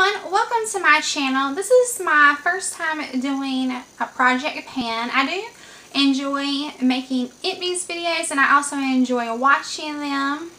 everyone, welcome to my channel. This is my first time doing a project pan. I do enjoy making Empties videos and I also enjoy watching them.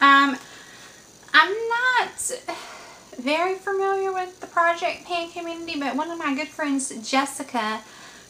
Um, I'm not very familiar with the project pan community, but one of my good friends, Jessica,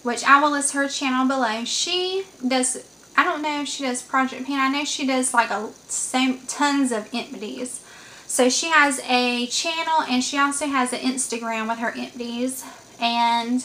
which I will list her channel below, she does, I don't know if she does project pan. I know she does like a same tons of empties. So she has a channel and she also has an Instagram with her empties. And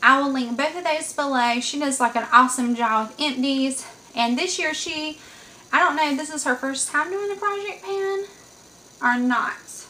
I will link both of those below. She does like an awesome job with empties. And this year she, I don't know if this is her first time doing the project pan or not.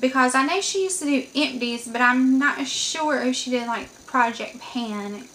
Because I know she used to do empties, but I'm not sure if she did like project pan.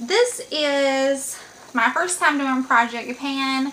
This is my first time doing project pan.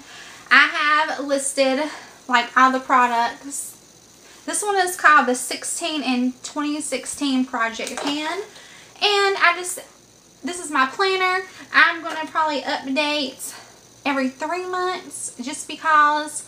I have listed like all the products. This one is called the 16 and 2016 Project Pan. And I just, this is my planner. I'm going to probably update every three months just because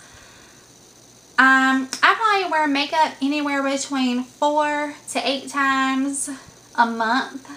um, I probably wear makeup anywhere between four to eight times a month.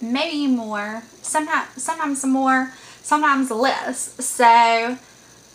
Maybe more. Sometimes, sometimes more, sometimes less. So,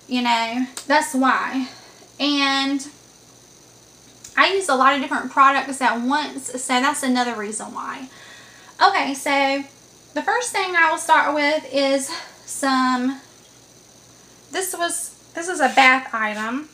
you know, that's why and I use a lot of different products at once so that's another reason why. Okay so the first thing I will start with is some this was this is a bath item.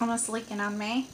Almost leaking on me.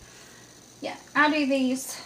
Yeah I do these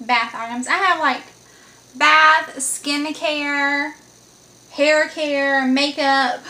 bath items. I have like bath skincare hair care makeup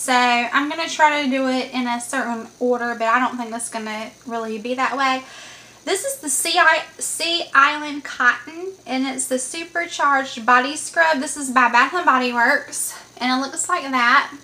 so I'm going to try to do it in a certain order, but I don't think that's going to really be that way. This is the sea, sea Island Cotton, and it's the Supercharged Body Scrub. This is by Bath & Body Works, and it looks like that.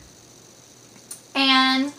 And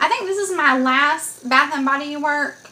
I think this is my last Bath & Body Works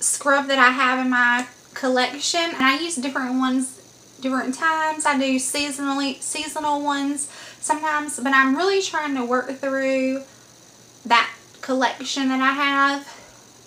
scrub that I have in my collection. And I use different ones different times. I do seasonally seasonal ones sometimes, but I'm really trying to work through that collection that I have.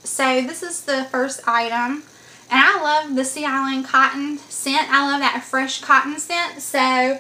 So this is the first item. And I love the Sea Island cotton scent. I love that fresh cotton scent. So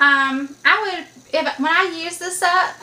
um, I would, if when I use this up,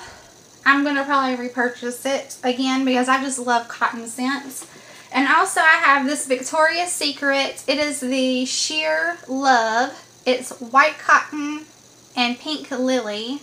I'm going to probably repurchase it again because I just love cotton scents. And also I have this Victoria's Secret. It is the Sheer Love. It's white cotton and pink lily.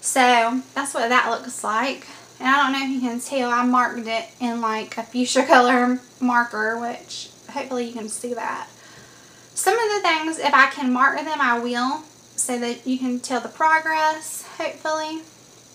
So that's what that looks like. And I don't know if you can tell, I marked it in like a fuchsia color marker, which hopefully you can see that. Some of the things, if I can mark them, I will, so that you can tell the progress, hopefully.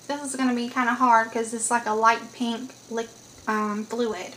This is going to be kind of hard because it's like a light pink um, fluid.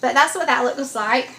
But that's what that looks like.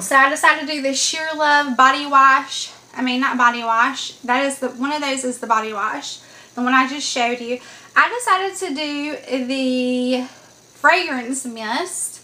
So I decided to do this Sheer Love body wash. I mean, not body wash. That is the one of those is the body wash. The one I just showed you. I decided to do the fragrance mist.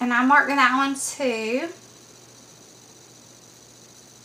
And I marked that one too.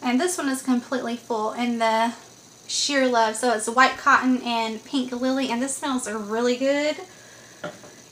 And this one is completely full in the Sheer Love. So it's white cotton and pink lily. And this smells really good.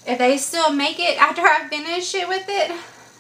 If they still make it after I finish it with it,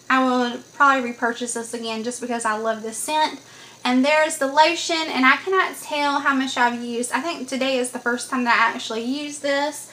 I will probably repurchase this again just because I love this scent. And there's the lotion, and I cannot tell how much I've used. I think today is the first time that I actually used this.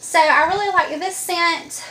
So I really like this scent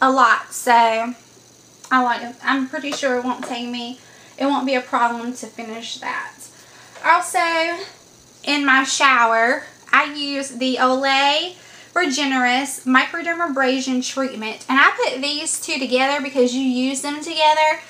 a lot. So I like it. I'm pretty sure it won't take me, it won't be a problem to finish that. Also, in my shower, I use the Olay Regenerist Microdermabrasion Treatment. And I put these two together because you use them together.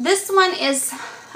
This one is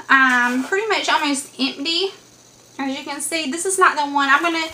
um, pretty much almost empty. As you can see, this is not the one. I'm going to,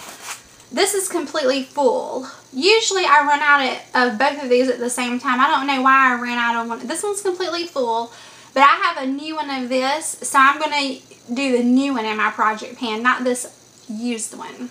this is completely full. Usually I run out of both of these at the same time. I don't know why I ran out of one. This one's completely full. But I have a new one of this. So I'm going to do the new one in my project pan, not this used one.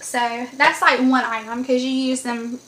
So that's like one item because you use them.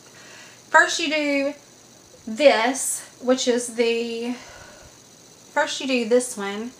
First you do this, which is the, first you do this one.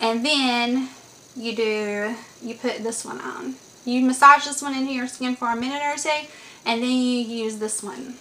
And then you do, you put this one on. You massage this one into your skin for a minute or two. And then you use this one.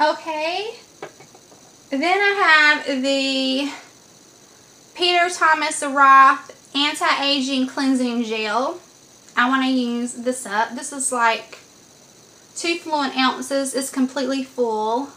Okay. Then I have the Peter Thomas Roth Anti-Aging Cleansing Gel. I want to use this up. This is like two fluent ounces. It's completely full.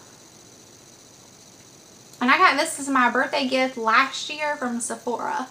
And I got this as my birthday gift last year from Sephora.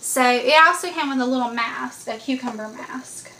So it also came with a little mask, a cucumber mask.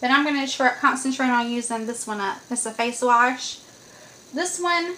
But I'm going to concentrate on using this one up. It's a face wash. This one,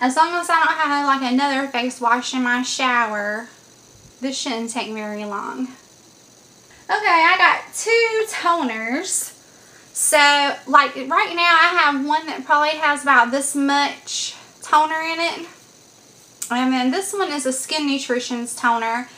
as long as I don't have like another face wash in my shower, this shouldn't take very long. Okay, I got two toners. So, like right now I have one that probably has about this much toner in it. And then this one is a Skin Nutrition's toner.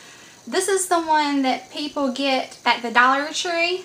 This is the one that people get at the Dollar Tree.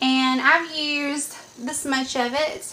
And I've used this much of it.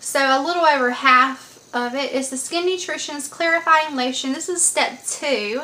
So a little over half of it is the Skin Nutrition's Clarifying Lotion. This is step two.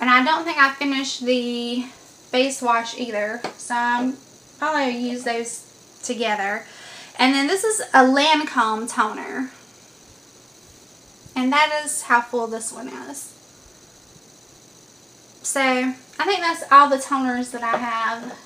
And I don't think I finished the face wash either. So I'm probably use those together. And then this is a Lancome toner. And that is how full this one is. So, I think that's all the toners that I have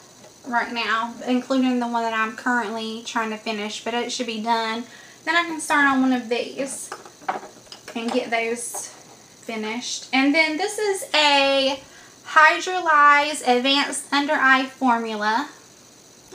right now, including the one that I'm currently trying to finish, but it should be done. Then I can start on one of these and get those finished. And then this is a Hydrolyze Advanced Under Eye Formula.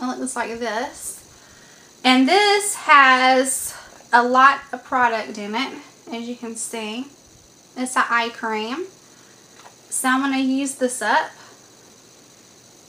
It looks like this. And this has a lot of product in it as you can see. It's an eye cream. So I'm going to use this up.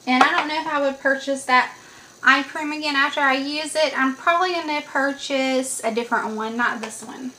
And I don't know if I would purchase that eye cream again after I use it. I'm probably going to purchase a different one, not this one.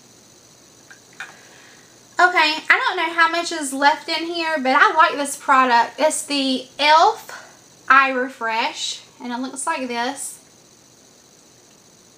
Okay, I don't know how much is left in here, but I like this product. It's the e.l.f. Eye Refresh, and it looks like this.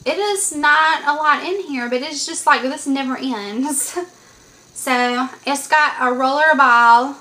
It is not a lot in here, but it's just like this never ends. so it's got a roller ball.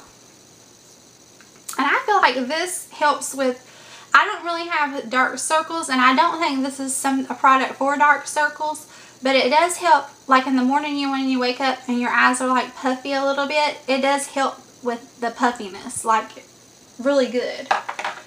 And I feel like this helps with, I don't really have dark circles and I don't think this is some a product for dark circles. But it does help, like in the morning you when you wake up and your eyes are like puffy a little bit, it does help with the puffiness, like really good.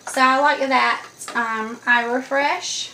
So I like that um, eye refresh.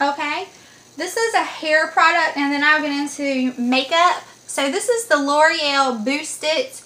Okay, this is a hair product and then I'll get into makeup. So this is the L'Oreal Boost It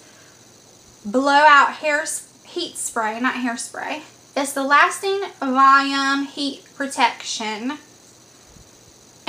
Blowout Hair Heat Spray, not hairspray. It's the Lasting Volume Heat Protection.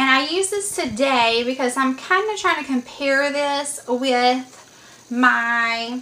And I use this today because I'm kind of trying to compare this with my,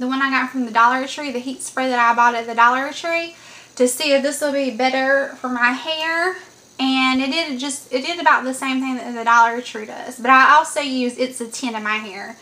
the one I got from the Dollar Tree, the heat spray that I bought at the Dollar Tree to see if this will be better for my hair. And it did just, it did about the same thing that the Dollar Tree does. But I also use It's a 10 in my hair.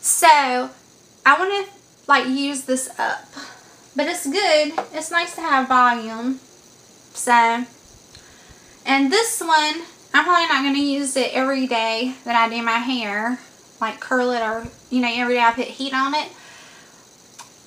So, I want to, like, use this up. But it's good. It's nice to have volume. So, and this one, I'm probably not going to use it every day that I do my hair. Like, curl it or, you know, every day I put heat on it.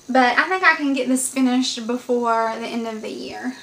But I think I can get this finished before the end of the year.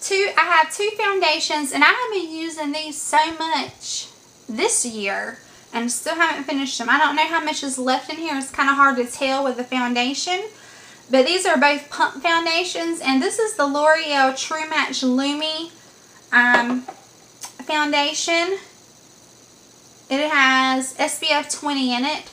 Two, I have two foundations and I have been using these so much this year and still haven't finished them. I don't know how much is left in here. It's kind of hard to tell with the foundation. But these are both pump foundations and this is the L'Oreal True Match Lumi um, foundation. It has SPF 20 in it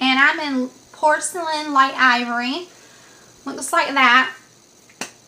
and I'm in porcelain light ivory. Looks like that.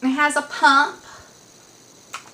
It has a pump.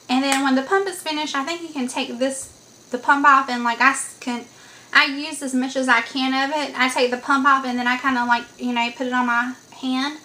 And then when the pump is finished, I think you can take this, the pump off and like I can, I use as much as I can of it. I take the pump off and then I kind of like, you know, put it on my hand.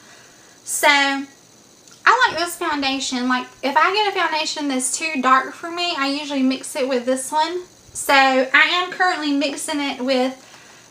So, I like this foundation. Like, if I get a foundation that's too dark for me, I usually mix it with this one. So, I am currently mixing it with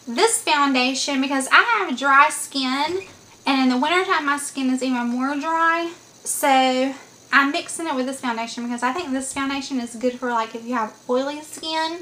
this foundation because I have dry skin and in the wintertime my skin is even more dry. So I'm mixing it with this foundation because I think this foundation is good for like if you have oily skin.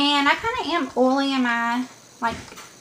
And I kind of am oily in my, like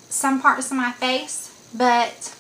some parts of my face. But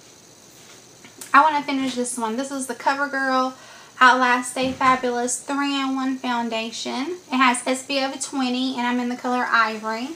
I want to finish this one. This is the CoverGirl Outlast Stay Fabulous 3-in-1 Foundation. It has SPF 20 and I'm in the color Ivory.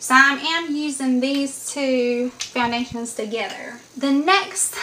So I am using these two foundations together. The next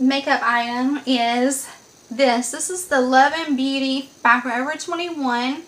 makeup item is this. This is the Love and Beauty by Forever 21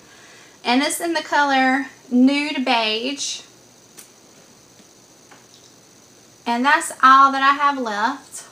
and it's in the color Nude Beige. And that's all that I have left.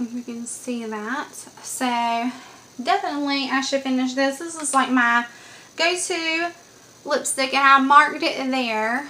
If you can see that. So, definitely I should finish this. This is like my go-to lipstick and I marked it there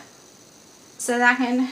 so that I can,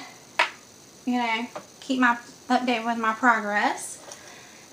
you know, keep my update with my progress.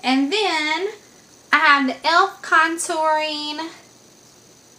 And then I have the e.l.f. Contouring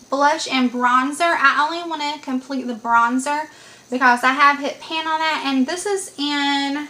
blush and bronzer. I only want to complete the bronzer because I have hit pan on that. And this is in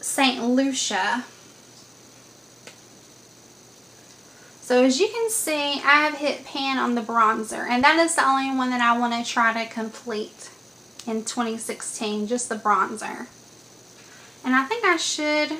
St. Lucia. So as you can see, I have hit pan on the bronzer. And that is the only one that I want to try to complete in 2016. Just the bronzer. And I think I should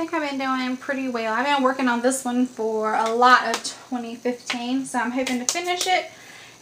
think I've been doing pretty well. I've been working on this one for a lot of 2015, so I'm hoping to finish it.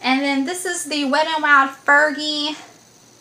And then this is the Wet n Wild Fergie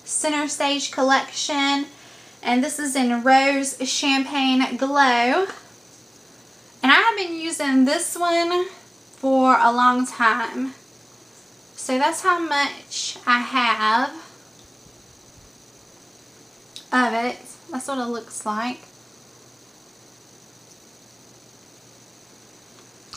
Center Stage Collection. And this is in Rose Champagne Glow. And I have been using this one for a long time. So that's how much I have of it. That's what it looks like.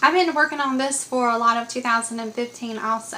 I've been working on this for a lot of 2015 also.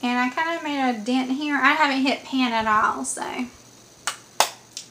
And I kind of made a dent here. I haven't hit pan at all, so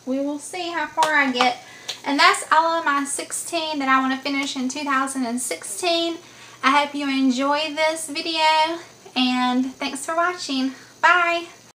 we will see how far I get. And that's all of my 16 that I want to finish in 2016. I hope you enjoy this video, and thanks for watching. Bye!